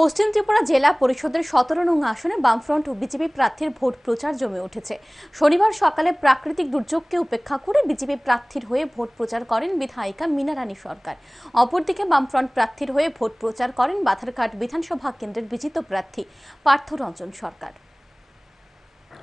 পশ্চিম ত্রিপুরা জেলা পরিষদের সতেরো নং আসনে বামফ্রন্ট ও বিজেপি প্রার্থীর ভোট প্রচার জমে উঠেছে। শনিবার সকালে প্রাকৃতিক দুর্যোগকে উপেক্ষা করে বিজেপি প্রার্থীর হয়ে ভোট প্রচার করেন বিধায়িকা মীনা রানী সরকার। অপরদিকে বামফ্রন্ট প্রার্থীর হয়ে ভোট প্রচার করেন বাধারঘাট বিধানসভা কেন্দ্রের বিজিত প্রার্থী পার্থ রঞ্জন সরকার।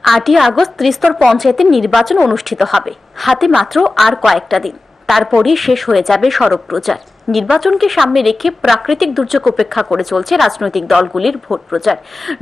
আটই আগস্ট ত্রিস্তর পঞ্চায়েতের নির্বাচন অনুষ্ঠিত হবে। হাতে মাত্র আর কয়েকটা দিন। তারপরই শেষ হয়ে যাবে সড়ক প্রচার। নির্বাচনকে সামনে রেখে প্রাকৃতিক দুর্যোগ উপেক্ষা করে চলছে রাজনৈতিক দলগুলির ভোট প্রচার।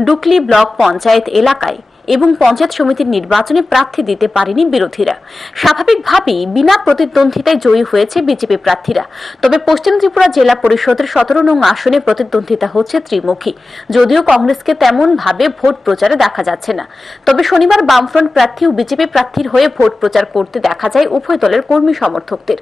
ডুকলি ব্লক পঞ্চায়েত এলাকায় এবং পঞ্চায়েত সমিতির নির্বাচনে প্রার্থী দিতে পারেনি বিরোধীরা। স্বাভাবিকভাবেই বিনা প্রতিদ্বন্দ্বিতায় জয়ী হয়েছে বিজেপি প্রার্থীরা। তবে পশ্চিম ত্রিপুরা জেলা পরিষদের সতেরো নং আসনে প্রতিদ্বন্দ্বিতা হচ্ছে ত্রিমুখী। যদিও কংগ্রেসকে তেমন ভাবে ভোট প্রচারে দেখা যাচ্ছে না। তবে শনিবার বামফ্রন্ট প্রার্থী ও বিজেপি প্রার্থীর হয়ে ভোট প্রচার করতে দেখা যায় উভয় দলের কর্মী সমর্থকদের।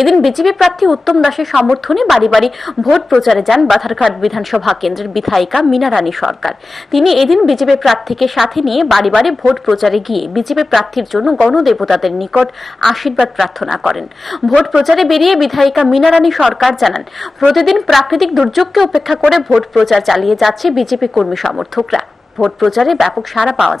এদিন বিজেপি প্রার্থী উত্তম দাসের সমর্থনে বাড়ি বাড়ি ভোট প্রচারে যান বাধারঘাট বিধানসভা কেন্দ্রের বিধায়িকা মীনা রানী সরকার। তিনি এদিন বিজেপি প্রার্থীকে সাথে নিয়ে বাড়ি বাড়ি ভোট প্রচারে গিয়ে বিজেপি প্রার্থীর জন্য গণদেবতাদের নিকট আশীর্বাদ প্রার্থনা করেন। ভোট প্রচারে বেরিয়ে বিধায়িকা মীনা রানী সরকার জানান, প্রতিদিন প্রাকৃতিক দুর্যোগকে উপেক্ষা করে ভোট প্রচার চালিয়ে যাচ্ছে বিজেপি কর্মী সমর্থকরা। ভোট প্রচারে ব্যাপক সাড়া পাওয়া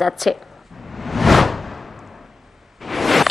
যাচ্ছে।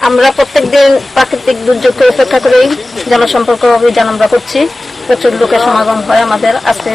আমরা প্রত্যেকদিন প্রাকৃতিক দুর্যোগকে উপেক্ষা করেই জনসম্পর্ক অভিযান আমরা করছি। প্রচুর লোকের সমাগম হয় আমাদের। আজকে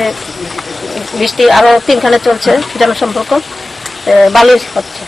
বৃষ্টি আরও তিনখানে চলছে জনসম্পর্ক। এ, বালির হচ্ছে।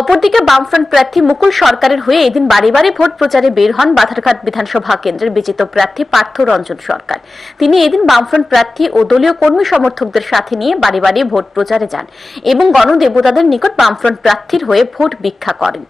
অপরদিকে বামফ্রন্ট প্রার্থী মুকুল সরকারের হয়ে এদিন বাড়ি বাড়ি ভোট প্রচারে বের হন বাধারঘাট বিধানসভা কেন্দ্রের বিজিত প্রার্থী পার্থ রঞ্জন সরকার। তিনি এদিন বামফ্রন্ট প্রার্থী ও দলীয় কর্মী সমর্থকদের সাথে নিয়ে বাড়ি বাড়ি ভোট প্রচারে যান এবং গণদেবতাদের নিকট বামফ্রন্ট প্রার্থীর হয়ে ভোট ভিক্ষা করেন।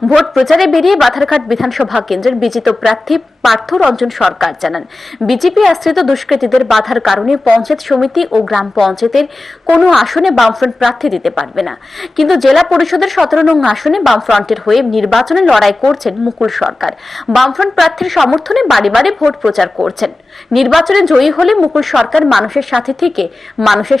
ভোট প্রচারে বেরিয়ে বাধারঘাট বিধানসভা কেন্দ্রের বিজিত প্রার্থী পার্থ রঞ্জন সরকার জানান, বিজেপি আশ্রিত দুষ্কৃতীদের বাধার কারণে পঞ্চায়েত সমিতি ও গ্রাম পঞ্চায়েতের কোনো আসনে বামফ্রন্ট প্রার্থী দিতে পারবে না। কিন্তু জেলা পরিষদের সতেরো নং আসনে বামফ্রন্টের হয়ে নির্বাচনে লড়াই করছেন মুকুল সরকার। বামফ্রন্ট প্রার্থীর সমর্থনে বাড়ি বাড়ি ভোট প্রচার করছেন। নির্বাচনে জয়ী হলে মুকুল সরকার মানুষের সাথে থেকে মানুষের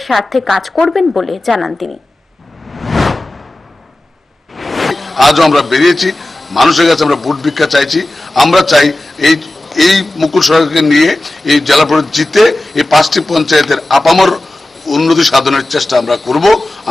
স্বার্থে কাজ করবেন বলে জানান তিনি। আজও আমরা বেরিয়েছি, মানুষের কাছে আমরা ভোট ভিক্ষা চাইছি। আমরা চাই এই এই মুকুল সরকারকে নিয়ে এই জেলা পরিষদ জিতে এই পাঁচটি পঞ্চায়েতের আপামর উন্নতি সাধনের চেষ্টা আমরা করব।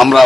আমরা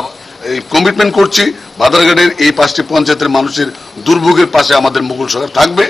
এই কমিটমেন্ট করছি। বাদারঘাটের এই পাঁচটি পঞ্চায়েতের মানুষের দুর্ভোগের পাশে আমাদের মুঘল সরকার থাকবে।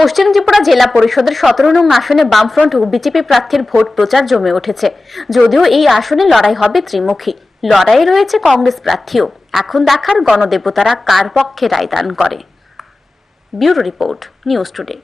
পশ্চিম ত্রিপুরা জেলা পরিষদের সতেরো নং আসনে বামফ্রন্ট ও বিজেপি প্রার্থীর ভোট প্রচার জমে উঠেছে। যদিও এই আসনে লড়াই হবে ত্রিমুখী। লড়াই রয়েছে কংগ্রেস প্রার্থীও। এখন দেখার গণদেবতারা কার পক্ষে রায়দান করে? Bureau report, news today.